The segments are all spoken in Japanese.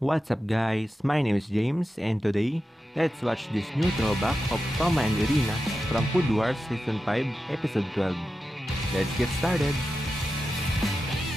What's up guys, my name is James and today, let's watch this new throwback of Toma and Irina from Food Wars Season 5 Episode 12. Let's get started!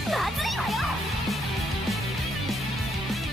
よ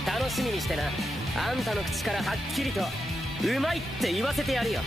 楽しみにしてなあんたの口からはっきりとうまいって言わせてやるよ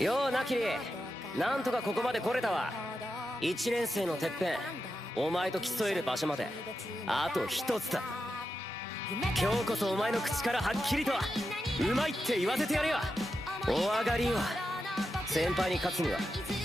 ようナキリなんとかここまで来れたわ1年生のてっぺんお前と競える場所まであと一つだ。今日こそお前の口からはっきりとうまいって言わせてやるよ。お上がりよ。先輩に勝つには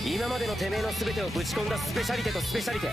今までのてめえの全てをぶち込んだスペシャリテとスペシャリテ。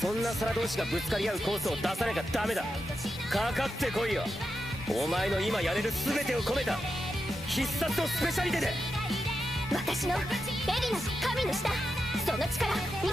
そんな皿同士がぶつかり合うコースを出さなきゃダメだ。かかってこいよ。お前の今やれる全てを込めた必殺のスペシャリテで。私のエリナ神の舌。その力見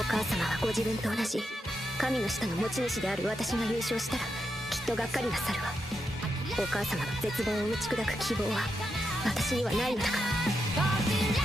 お母様はご自分と同じ神の下の持ち主である私が優勝したらきっとがっかりなさるわ。お母様の絶望を打ち砕く希望は私にはないのだから。